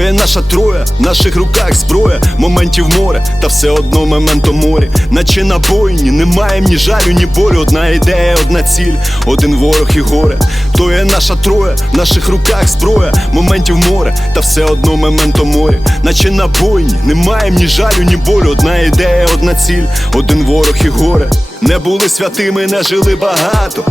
є наша троє, в наших руках зброя, моментів море, та все одно моменто морі, наче на бойні, не маєм ні жалю, ні болю. Одна ідея, одна ціль, один ворог і горе. То є наша троє, в наших руках зброя, моментів море, та все одно моменто морі, наче на бойні, не маєм ні жалю, ні болю. Одна ідея, одна ціль, один ворог і горе. Не були святими, не жили багато.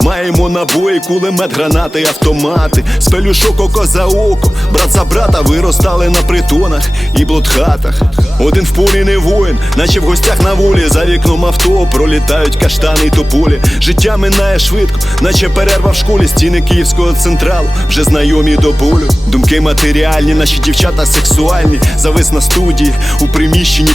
Маємо набої, кулемет, гранати, автомати. З пелюшок око за око, брат за брата виростали на притонах і блудхатах. Один в полі не воїн, наче в гостях на волі. За вікном авто пролітають каштани й тополі. Життя минає швидко, наче перерва в школі. Стіни київського централу вже знайомі до болю. Думки матеріальні, наші дівчата сексуальні. Завис на студії у приміщенні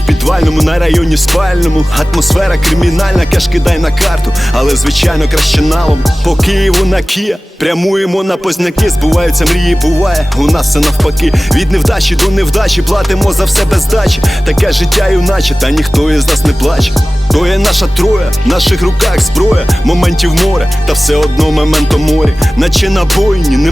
підвальному, на районі спальному. Атмосфера кримінальна, кеш кидай на карту, але звичайно краще налом. По Києву на Кія. Прямуємо на позняки, збуваються мрії, буває. У нас все навпаки. Від невдачі до невдачі платимо за все без здачі. Таке життя юначе, та ніхто із нас не плаче. То є наша троє, в наших руках зброя, моментів море, та все одно моменто морі. Наче на бойні, не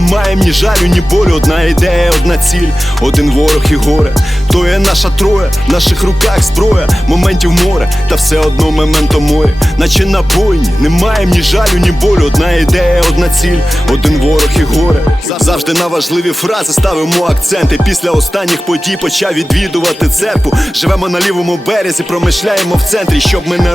маєм ні жалю, ні болю. Одна ідея, одна ціль, один ворог і горе. То є наша троє, в наших руках зброя, моментів море, та все одно моменто морі. Наче на бойні, не маєм ні жалю, ні болю. Одна ідея, одна ціль, один ворог і горе. Завжди на важливі фрази ставимо акценти. Після останніх подій почав відвідувати церкву. Живемо на лівому березі, промишляємо в центрі. Щоб ми не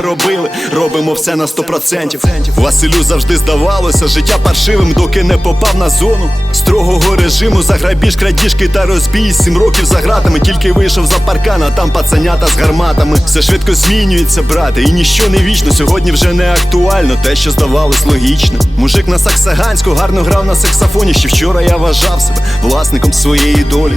робили, робимо все на 100% Василю завжди здавалося, життя паршивим, доки не попав на зону строгого режиму за грабіж, крадіжки та розбій. Сім років за гратами, тільки вийшов за паркан, а там пацанята з гарматами. Все швидко змінюється, брате, і ніщо не вічно. Сьогодні вже не актуально, те, що здавалось логічно. Мужик на Саксаганську гарно грав на саксофоні. Ще вчора я вважав себе власником своєї долі.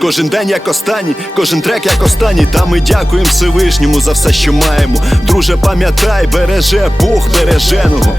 Кожен день як останній, кожен трек як останній. Та ми дякуємо Всевишньому за все, що маємо. Друже, пам'ятай, береже Бог береженого.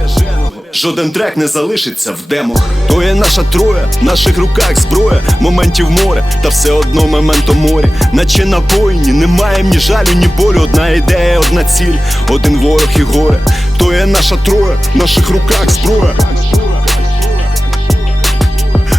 Жоден трек не залишиться в демо. То є наша троє, в наших руках зброя, моментів море, та все одно моменто морі. Наче на бойні, не маєм ні жалю, ні болю. Одна ідея, одна ціль, один ворог і горе. То є наша троє, в наших руках зброя.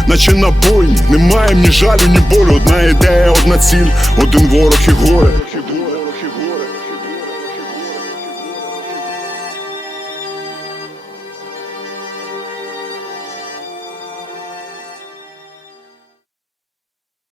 Наче на бойні, не маєм ні жалю, ні болю. Одна ідея, одна ціль, один ворог і горе.